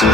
So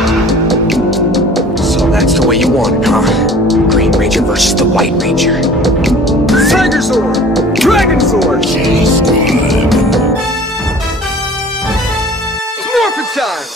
that's the way you want it, huh? Green Ranger versus the White Ranger. Tiger Sword! Dragon Sword! Jeez. It's Morphin' time!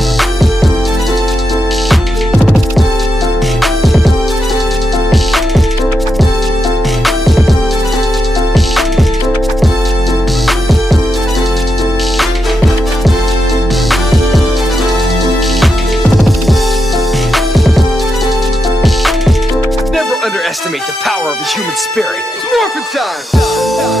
Underestimate the power of a human spirit. It's Morphin' time!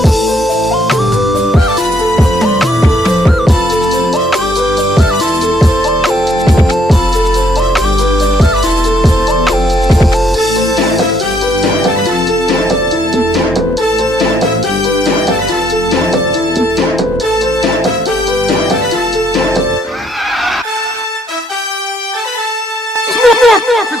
Morphin'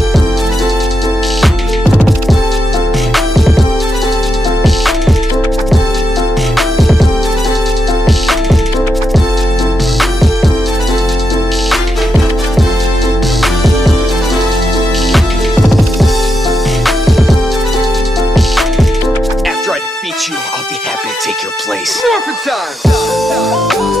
you, I'll be happy to take your place. Morphin' time!